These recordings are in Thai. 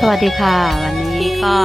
สวัสดีค่ะ วันนี้ก็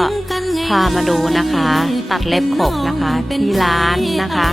พามาดูนะคะ ตัดเล็บขบนะคะ ที่ร้านนะคะ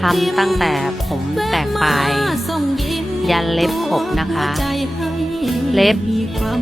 ทำตั้งแต่ผมแตกปลายยันเล็บขบนะคะ เล็บ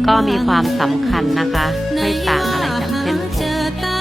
ก็มีความสำคัญนะคะ ไม่ต่างอะไรจากเส้นผ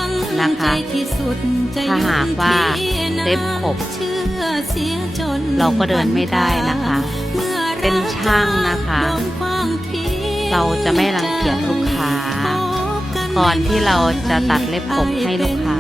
มนะคะ ถ้าหากว่าเล็บขบเราก็เดินไม่ได้นะคะ เป็นช่างนะคะ เราจะไม่รังเกียจลูกค้า ก่อนที่เราจะตัดเล็บขบให้ลูกค้า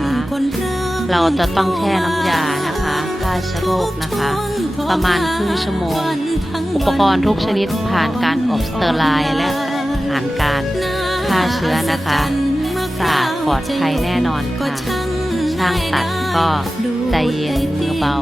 เราจะต้องแช่น้ำยานะคะฆ่าเชื้อโรคนะคะ ประมาณครึ่งชั่วโมง อุปกรณ์ทุกชนิดผ่านการอบสเตอร์ไลน์และผ่านการฆ่าเชื้อนะคะสะอาดปลอดภัยแน่นอนค่ะ ช่างตัดก็ใจเย็นมือเบา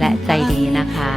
และใจดีนะคะ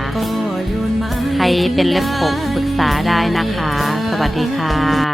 ใครเป็นเล็บผมปรึกษาได้นะคะ สวัสดีค่ะ